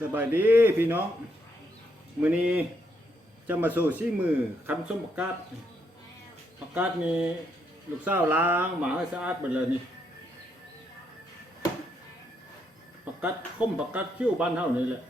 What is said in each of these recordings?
สบายดีพี่น้องมื้อนี้จะมาสู่ซี่มือคันส้มประกาศประกาศนี่ลูกสาวล้างหมาให้สะอาดหมดเลยนี่ประกาศคมประกาศคิ้วบ้านเฮานี่แหละ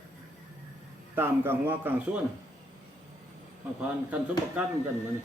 ตามกลางหัวกลางส่วนมาผ่านคันส้มประกาศเหมือนกันมื้อนี้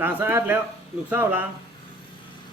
ล้างสะอาดแล้ว ลูกสาวล้าง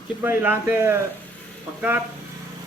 คิดไว้ล้างแต่ประกาศ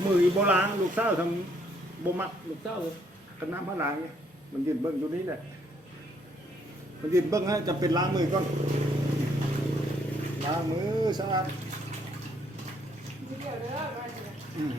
มือโบลางลูกสาวทำบ่มักลูกสาว กันน้ำพระล้างเนี่ยมันยืนเบิ่งอยู่นี่แหละมันยืนเบิ่งให้จำเป็นล้างมือก่อนล้างมือสะอาดมือเดียวเด้อว่าสิอืม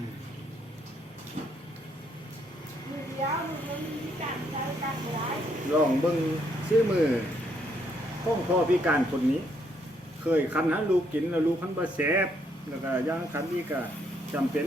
มือเดียวมือมันมีการใช้การหลายลองเบิ่งซื้อมือของพ่อพิการคนนี้ เคยคันให้ลูกกินแล้วลูกคันบ่แสบแล้วก็ย่างคันนี้ก็จำเป็น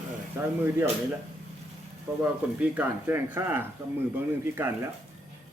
เออใช้มือเดียวนี่แหละ เพราะว่าคนพิการแจ้งค่ากับมือบางหนึงพิการแล้ว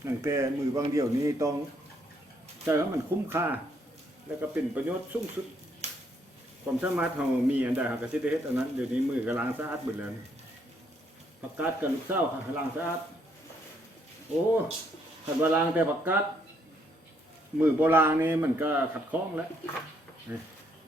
ตั้งแต่มือบางเดียวนี้ต้องใช้ให้มันคุ้มค่า แล้วก็เป็นประโยชน์สูงสุดความสามารถเรามีอันใดเราก็สิได้เฮ็ดอันนั้นเดี๋ยวนี้มือก็ล้างสะอาดหมดแล้วนี่ผักกาดกับลูกสาค่ะล้างสะอาดโอ้ขัดว่าล้างแต่ผักกาดมือโบราณนี่มันก็ขัดข้องแล้ว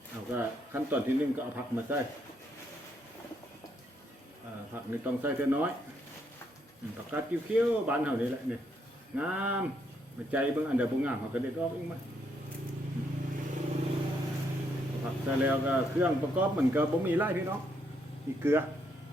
เอาก็ขั้นตอนที่หนึ่งก็เอาผักมาใส่ ผักนี่ต้องใส่เท่าน้อยผักกาดเขียวๆบานเท่านี้แหละนี่งามมาใจเบิ่งอันเดียวบ่งามเขาก็เด็ดออกเองมาผักใส่แล้วก็เครื่องประกอบมันก็บ่มีหลายพี่น้องมีเกลือ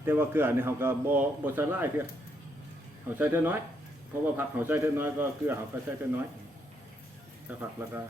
แต่ว่าเกลือนี่เขาก็บ่บ่ใส่หลายเพียงเขาใส่เท่าน้อย เพราะว่าผักเขาใส่เท่าน้อยก็เกลือเขาก็ใส่เท่าน้อยถ้าผักแล้วก็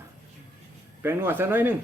แป้งนัวใส่น้อยหนึง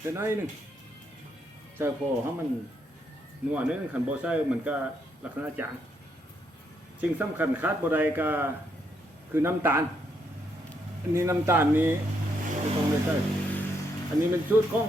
ใส่น้อยหนึงใส่พอให้มัน นัวนิดนึงขันบ่ใส่มันก็ลักษณะจางสิ่งสำคัญขาดบได้ก็คือน้ำตาล อันนี้น้ำตาลนี้ต้องได้ใส่อันนี้เป็นสูตรของ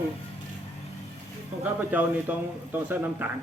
ของข้าพเจ้านี่ต้องต้องใส่น้ำตาล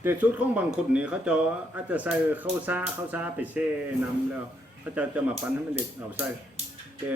แต่ชุดของบางคนนี่เขาจะอาจจะใส่ข้าวซาข้าวซาไปแช่น้ำแล้วเขาจะจะมาปั้นให้มันเด็ดเอาใส่แต่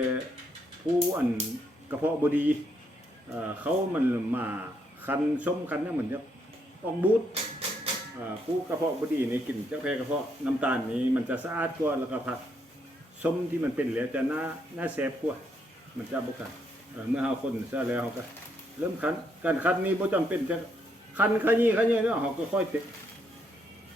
ผู้อันกระเพาะบดีเอ่อเขามันมา คันส้มคันเนี่ยเหมือนจะออกบูดผู้กระเพาะบดีนี่กินจากแพกระเพาะน้ำตาลนี้มันจะสะอาดกว่าแล้วก็ผักส้มที่มันเป็นเหลวจะหน่าหน่าแซ่บกว่ามันจะบ่กันเอ่อเมื่อเฮาคนซะแล้วเฮาก็เริ่มคันการคันนี้บ่จำเป็นจะคันขยี้ขยี้เนี่ยเขาก็ค่อยเตะ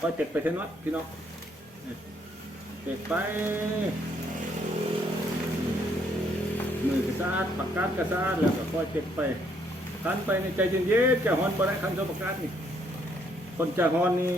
ค่อยเตะไปเท่านั้นพี่น้องเตะไปมือกระซาดปากกาดกระซาดแล้วก็ค่อยเตะไป คันไปในใจเย็นๆจะฮอนบ่ได้คันสมปากกาดนี่คนจะฮอนนี่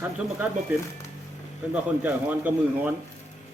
คันสมปากกาดบ่เป็นเป็นว่าคนจะฮอนก็มือฮอน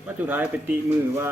ว่าสุท้ายไปติมือว่า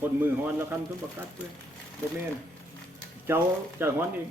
คนมือฮอนแล้วคันสมปากกาดเพื่อบ่แม่นเจ้าจะฮอนเอง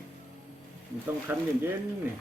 ต้องคันเย็นๆนี่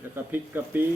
แล้วก็พริกกะปิ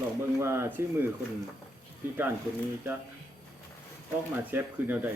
ลองเบิ่งว่าชื่อมือคนพิการคนนี้จะออกมาแซ่บคือแนวใด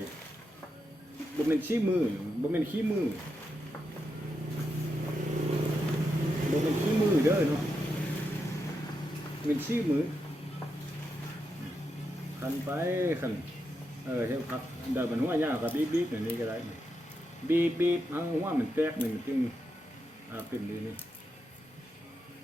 บ่เป็นชี้มือบ่เป็นขี้มือ บ่เป็นขี้มือเด้อเนาะเป็นชี้มือคันไปคันเออเฮ็ดผักเดินมันหัวยาวกับบีบๆอย่างนี้ก็ได้บีบๆทั้งหัวมันแตกหนึ่งจึงอ่าเป็นดีนี่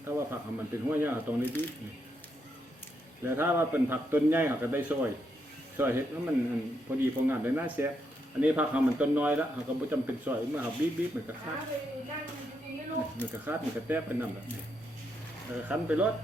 ถ้าว่าผักมันเป็นหัวใหญ่ตรงนี้ดีนี่แล้วถ้าว่าเป็นผักต้นใหญ่เขาก็ได้ซอยซอยเห็ดแล้วมันพอดีพองามได้น่าเสียอันนี้ผักเขามันต้นน้อยแล้วเขาก็บ่จำเป็นซอยเมื่อเขาบีบบีบมันก็หาขาด มันก็ขาดมันก็แตกไปนำแบบนี้ขันไปรถ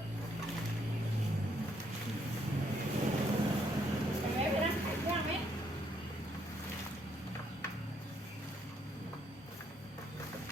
ไปไหมไปนั่งขายย่างไหม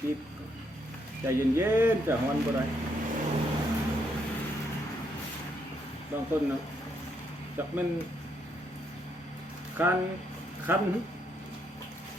บีบใจเย็นๆจะฮอนบ่ได้บางคนนะจักแม่นคันคัน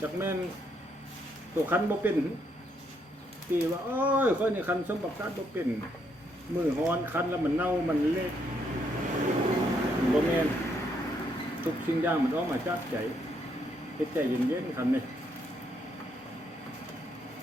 จากแม่นตัวคันบ่เป็น ตีว่าโอ้ยค่อยนี่คันสมบัติการบ่เป็นมือฮอนคันแล้วมันเน่ามันเละบ่แม่นทุกสิ่งอย่างมันออกมาจากใจเฮ็ดใจเย็นๆคันนี่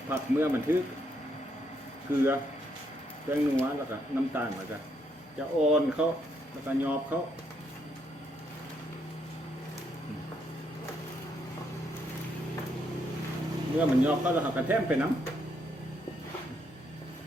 ผักเมื่อมันทึกเกลือแป้งนัวแล้วก็น้ำตาลแล้วก็จะอ่อนเขาแล้วก็ยอบเขาเมื่อมันยอกก็เราหักกระแทมไปน้ำ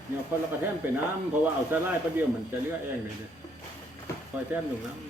เนี่ยคนเราก็แทมไปน้ำเพราะว่าเอาสลายประเดียวมันจะเลือเองเลยเนี่ยคอยแทมลงน้ำ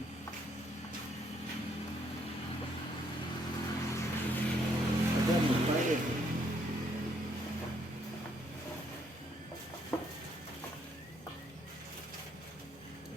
แทมหมุนไปเอง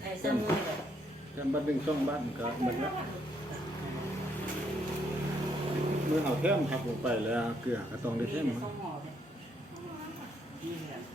ไอ้สมุนเลยแทมบ้านหนึ่งช่องบ้านก็เหมือนละเมื่อเอาแทมขับลงไปแล้วเกลือก็ต้องได้แทมข้าวหม้อเนี่ยนี่แหละถ้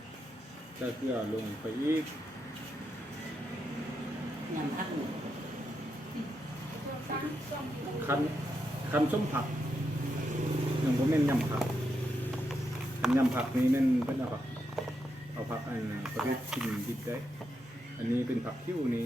าเกลือลงไปอีกยำผักหมูคันคันส้มผักยังบ่แม่นยำผักคันยำผักนี่แม่นเพิ่นเอาผักเอาผักอันน่ะประเภทกินดิบได้ อันนี้เป็นผักคิ้วนี่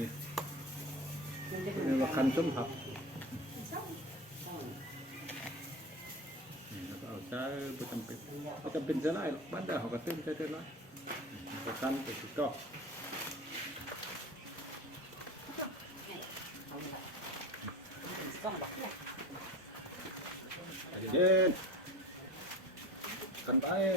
มันจะเรียกว่าคันส้มผักส้มนี่แล้วก็เอาใช้บ่จำเป็นบ่จำเป็นจะได้หรอกบ้านใดเขาก็เติมใช้เท่าน้อยก็คันไปสิก็เอาละส้มบักเนี่ยเย็นคันไปต้องเป็นกับห้องกะหล่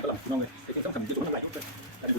ำกะหล่ำน้องเอ้ยไอ้ที่ต้องทำที่สุดทำไรทุกคนได้บุ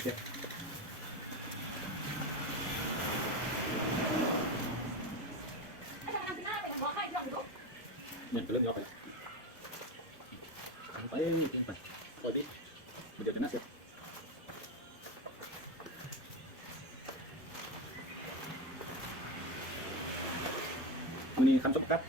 มันนี่คันส้มแป๊บ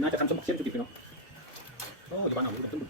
น่าจะคันส้มเส้นจุดติดไปเนาะโอ้ยบ้านเอาอยู่แบบขึ้น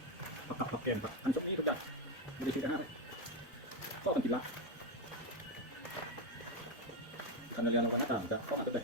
ผักกับผักแกงผักคันส้มนี้ทุกอย่างไม่ได้คิดกันห้าเลยก็กันกินละคันเรียนเราก็น่าต่างจะเข้ามาตัวไป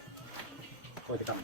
คอยจะทำ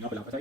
เอาไปแล้วก็ใช้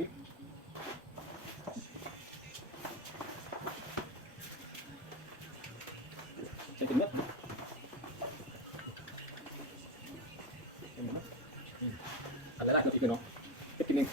ใช้กินเนื้ออะไรได้ก็กินนาะเก็บกินเอง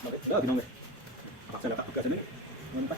เราเลยเออพี่น้องเลยปักใส่แล้วก็เกิดจะนี่เงินไป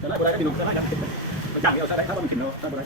จะไล่บ่ได้ก็พี่น้องจะไล่ครับไปจ่ายเอาใส่ได้ถ้ามันกินเราถ้าบ่ได้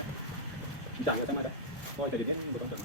จ่ายเอาใส่มาได้คอยแต่เดี๋ยวนี้บ่ต้องจ่าย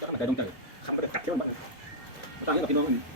ก็ไม่ได้ต้องใจขับมากัดเที่ยวมันตอนนี้กับพี่น้องเขางมาตัดเครื่องถ้ามันคัดไปตรงเลี้ย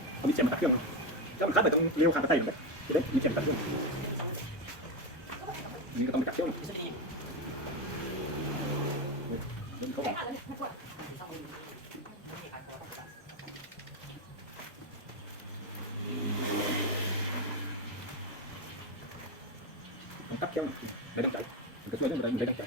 วขาดไปเลยจะได้มีเสียงตัดเครื่องนี่ก็ต้องกัดเที่ยองเขาส้มต้องกัดเที่ยวไม่ต้ ก็ช่วยเรื่องอะไรไม่ต้องใจ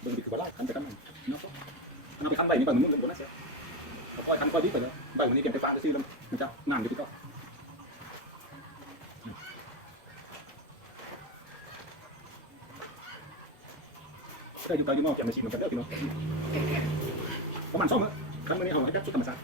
เบิ่งดีคือว่าไล่คันไปคันมันเนาะเอาไปคัน ใบนี่ไปมันนุ่มเลยบนนั้นเสียค่อยคันค่อยดีไปเลยใบมันนี่เก็บไปฟ้าซื้อแล้วมันจะงานดีพี่ก็ได้อยู่ไปอยู่นอกจากมาชิมกันเด้อพี่น้องประมาณสองมื้อคันมื้อนี้เอาให้แค่ชุดธรรมชาติ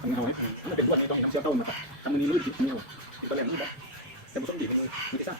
คันเอาให้มันเป็นพวกนี้ต้องทำเชื้อเต้านะครับคันมื้อนี้รู้ดิบนี่เป็นตัวแรงนี่บ่แต่ผสมดีมันมันจะซ่า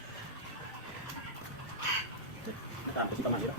หน้าตาเป็นประมาณนี้แหละ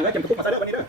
างก็จะมาคุกมาซะเด้อวันนี้เด้อ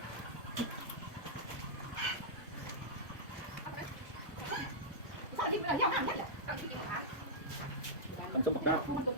ทำส้มผักดาวอาหาร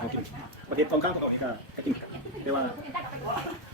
าหารที่ตลาดของกินประเทศตรงข้ามของเรานี่ก็ก็กินแต่ว่า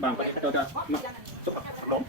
บางประเทศเราจะมักส้มผักหอม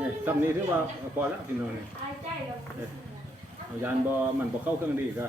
นี่ตำนี้ถือว่าพอแล้วพี่น้องนี่เอายานบ่มันบ่เข้าเครื่องดีก็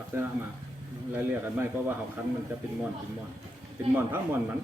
ลักษณะมารายเรียกกันไหมเพราะว่าเฮาคันมันจะเป็นมอนเป็นมอน เป็นมอนทั้งมอนมัน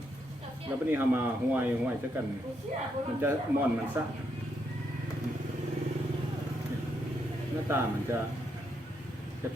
แล้ววันนี้เฮามาห้วยห้วยซะกัน มันจะมอนมันซะหน้าตามันจะ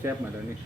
แซ่บๆมาแล้วนี่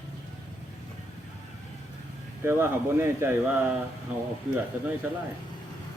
แต่ว่าเขาบ่แน่ใจว่าเขาเอาเกลือจะน้อยจะได้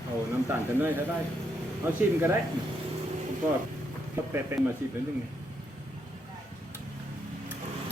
เอาน้ำตาลจะน้อยจะได้เอาชิมก็ได้ผมก็ก็แปะเป็นมาชิมนิดนึงนี่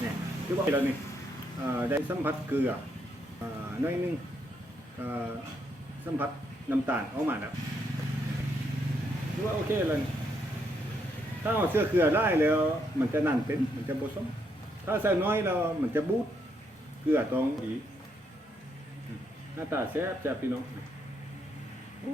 เนี่ยคือว่าเรานี่ได้สัมผัสเกลืออน้อยนึงอ สัมผัสน้ำตาลออกมาแล้วคือว่าโอเคเลยถ้าเอาเสื้อเกลือได้แล้ว มันจะนั่นเป็นมันจะผสม ถ้าใส่น้อยแล้วมันจะบูดเกลือตองอีกหน้าตาแซ่บแซ่บพี่น้องโอ้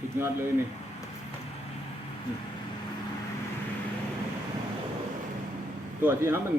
สุดยอดเลยนี่ตัวที่ฮะมัน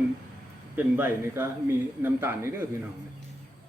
เป็นใบนี่ก็มีน้ำตาลนี่เด้อพี่น้องนี่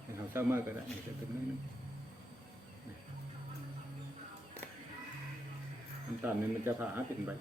ให้เขาสามารถก็ได้จะเป็นน้อย น้ำตาลนี่มันจะผ่าเป็นใบ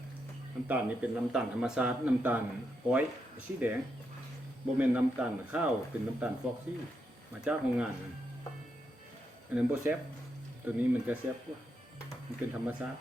น้ำตาลนี่เป็นน้ำตาลธรรมชาติน้ำตาลอ้อยสีแดงโบเมนน้ำตาลข้าวเป็นน้ำตาลฟอกซี่มาจากโรงงานอันนั้นโบแซบตัวนี้มันจะแซบกว่ามันเป็นธรรมชาติ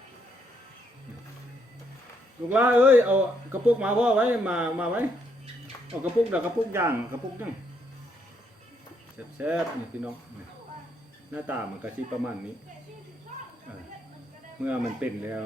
ลูกหลาเอ้ยเอากระปุกมาพ่อไว้มามาไว้เอากระปุกเดี๋ยวกระปุกย่างกระปุกย่างแซ่บๆนี่พี่น้องหน้าตามันก็สิประมาณนี้ เมื่อมันเป็นแล้ว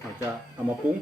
เราจะเอามาปรุง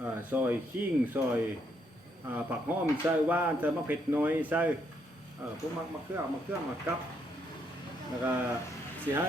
อซอยขิงซอยอผักหอมใส่ว่านใส่มะเผ็ดน้อยใส่เอ่อพวกมะมะเขือมะเขือมะกับแล้วก็เสิให้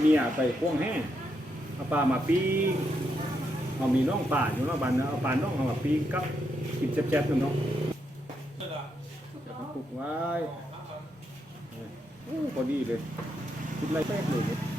เมียไปพวงแห้งเอาปลามาปิ้งเอามีน้องป่าอยู่นาะบ้านเนะเอาปลาน้องเอามาปิ้งกับกินแซ่บๆเนาะจะมาปลูกไว้โอ้พอดีเลยคิดไรแป๊กเลย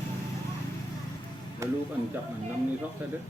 เนี่ยแล้วลูกอันจับมันนำนี่ซอกซะเด้อ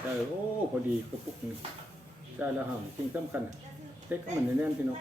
ใช่โอ้พอดีกระปุกนี่ใช่แล้วฮะจริงสำคัญเต็กมันแน่นพี่น้อง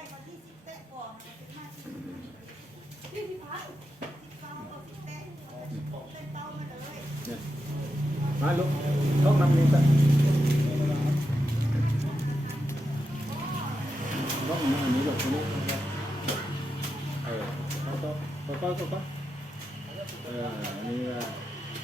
เนี่ยมาลูกต้องนำนี่ซะ ต้องอันนี้หลบตรงนี้เออเขาก็เขาก็เขาก็เอออันนี้ว่า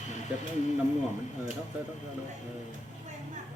มันจะน้ำหน่วมันเออท้องเธอท้องเธอเออ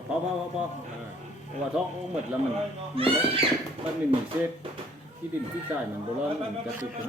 พอพอพอพอเออเพราะว่าท้องหมดแล้วมันมันมันมีเศษที่ดินที่ทรายมันโบราณมันจะติดนะ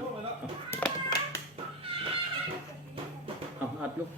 เอาอัดลูก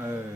เออ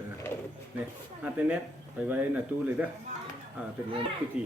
เนี่ยอัดในเน็ตไปไว้ในตู้เลยเด้ออ่าเป็นเรื่องพิธี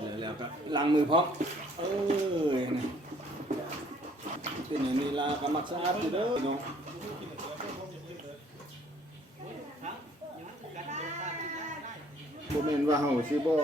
เสร็จแล้วแล้วก็ล้างมือพร้อมเอ้ยนี่เป็นอย่างนี้ลาก็มักสะอาดอยู่เด้อน้องบ่แม่นว่าเฮาสิบ่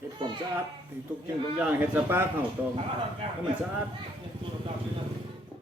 เฮ็ดความสะอาดทุกสิ่งทุกอย่างเฮ็ดสปาเฮาต้องให้มันสะอาด